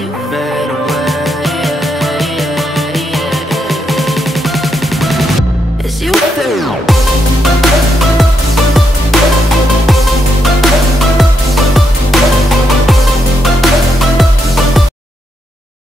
you away